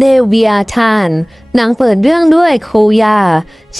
เนวิอาทาน หนังเปิดเรื่องด้วยโคยา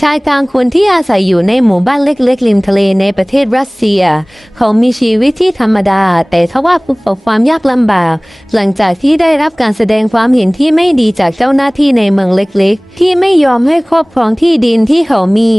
ชายกลางคนที่อาศัยอยู่ในหมู่บ้านเล็กๆริมทะเลในประเทศรัสเซีย เขามีชีวิตที่ธรรมดา แต่ทว่าประสบความยากลำบาก หลังจากที่ได้รับการแสดงความเห็นที่ไม่ดีจากเจ้าหน้าที่ในเมืองเล็กๆ ที่ไม่ยอมให้ครอบครองที่ดินที่เขามี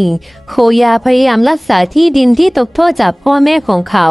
โคยาพยายามรักษาที่ดินที่ตกทอดจากพ่อแม่ของเขา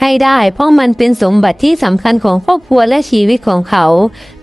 ให้ได้เพราะมันเป็นสมบัติที่สำคัญของครอบครัวและชีวิตของเขา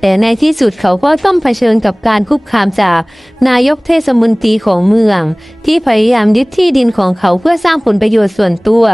แต่ในที่สุดเขาก็ต้องเผชิญกับการคุกคามจาก นายกเทศมนตรีของเมืองที่พยายามยึดที่ดินของเขาเพื่อสร้างผลประโยชน์ส่วนตัว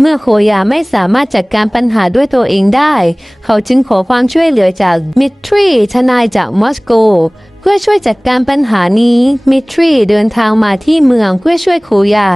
เมื่อโคยาไม่สามารถจัดการปัญหาด้วยตัวเองได้ เขาจึงขอความช่วยเหลือจากมิทรีทนายจากมอสโก เพื่อช่วยจัดการปัญหานี้มิทรีเดินทางมาที่เมืองเพื่อช่วยโคยา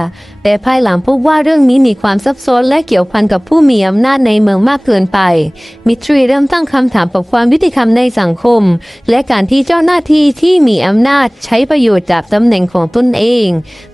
แต่ภายหลังพบว่าเรื่องนี้มีความซับซ้อนและเกี่ยวพันกับผู้มีอำนาจในเมืองมากเกินไป มิทรีเริ่มตั้งคำถามกับความยุติธรรมในสังคม และการที่เจ้าหน้าที่ที่มีอำนาจใช้ประโยชน์จากตำแหน่งของตนเอง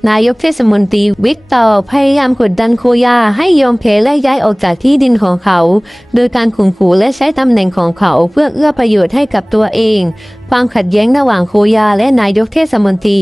นายกเทศมนตรีวิกตอร์พยายามกดดันโคยาให้ยอมแพ้และย้ายออกจากที่ดินของเขา โดยการข่มขู่และใช้ตำแหน่งของเขาเพื่อเอื้อประโยชน์ให้กับตัวเองความขัดแย้งระหว่างโคยาและนายกเทศมนตรี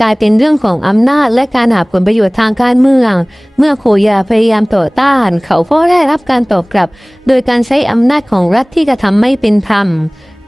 กลายเป็นเรื่องของอำนาจและการหาผลประโยชน์ทางการเมือง เมื่อโคยาพยายามต่อต้าน เขาก็ได้รับการตอบกลับ โดยการใช้อำนาจของรัฐที่กระทำไม่เป็นธรรม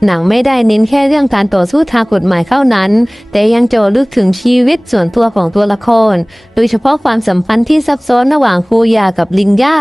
หนังไม่ได้เน้นแค่เรื่องการต่อสู้ทางกฎหมายเท่านั้น แต่ยังเจาะลึกถึงชีวิตส่วนตัวของตัวละคร โดยเฉพาะความสัมพันธ์ที่ซับซ้อนระหว่างคูยากับลิงยา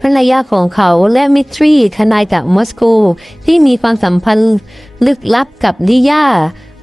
ภรรยาของเขาและมิทรีทนายจากมอสโกที่มีความสัมพันธ์ลึกลับกับลิยา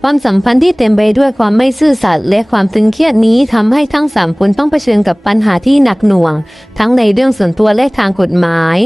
ความสัมพันธ์ที่เต็มไปด้วยความไม่ซื่อสัตย์และความตึงเครียดนี้ทำให้ทั้งสามคนต้องเผชิญกับปัญหาที่หนักหน่วง ทั้งในเรื่องส่วนตัวและทางกฎหมาย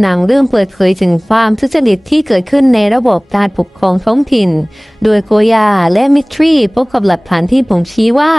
หนังเรื่องเปิดเผยถึงความทุจริตที่เกิดขึ้นในระบบการปกครองท้องถิ่น โดยโกยาและมิทรีพบกับหลักฐานที่ผงชี้ว่า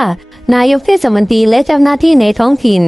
นายกเทศมนตรีและเจ้าหน้าที่ในท้องถิ่น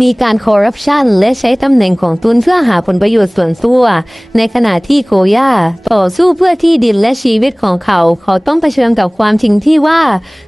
มีการคอร์รัปชันและใช้ตำแหน่งของตนเพื่อหาผลประโยชน์ส่วนตัว ในขณะที่โคยาต่อสู้เพื่อที่ดินและชีวิตของเขา เขาต้องเผชิญกับความจริงที่ว่า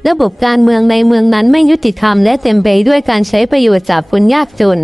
ระบบการเมืองในเมืองนั้นไม่ยุติธรรมและเต็มไปด้วยการใช้ประโยชน์จากคนยากจน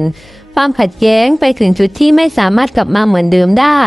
ความขัดแย้งไปถึงจุดที่ไม่สามารถกลับมาเหมือนเดิมได้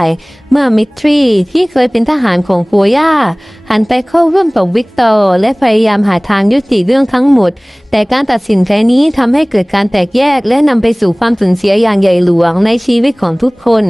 เมื่อมิทรีที่เคยเป็นทหารของโคย่าหันไปเข้าร่วมกับวิกตอร์และพยายามหาทางยุติเรื่องทั้งหมด แต่การตัดสินใจนี้ทำให้เกิดการแตกแยกและนำไปสู่ความสูญเสียอย่างใหญ่หลวงในชีวิตของทุกคน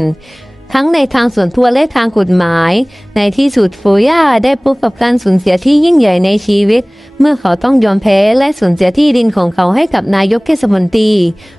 ทั้งในทางส่วนตัวและทางกฎหมาย ในที่สุดโฟย่าได้พบกับการสูญเสียที่ยิ่งใหญ่ในชีวิต เมื่อเขาต้องยอมแพ้และสูญเสียที่ดินของเขาให้กับนายกเทศมนตรี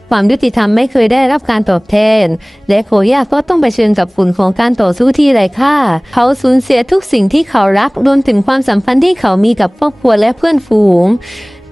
ความยุติธรรมไม่เคยได้รับการตอบแทน และโคย่าก็ต้องไปเชิญกับฝุ่นของการต่อสู้ที่ไร้ค่า เขาสูญเสียทุกสิ่งที่เขารักรวมถึงความสัมพันธ์ที่เขามีกับครอบครัวและเพื่อนฝูง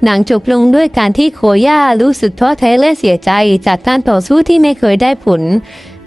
หนังจบลงด้วยการที่โคย่ารู้สึกท้อแท้และเสียใจจากการต่อสู้ที่ไม่เคยได้ผล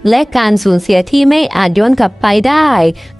และการสูญเสียที่ไม่อาจย้อนกลับไปได้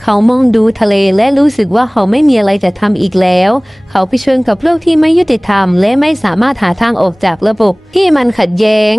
เขามองดูทะเลและรู้สึกว่าเขาไม่มีอะไรจะทำอีกแล้ว เขาเผชิญกับโลกที่ไม่ยุติธรรม และไม่สามารถหาทางออกจากระบบที่มันขัดแย้ง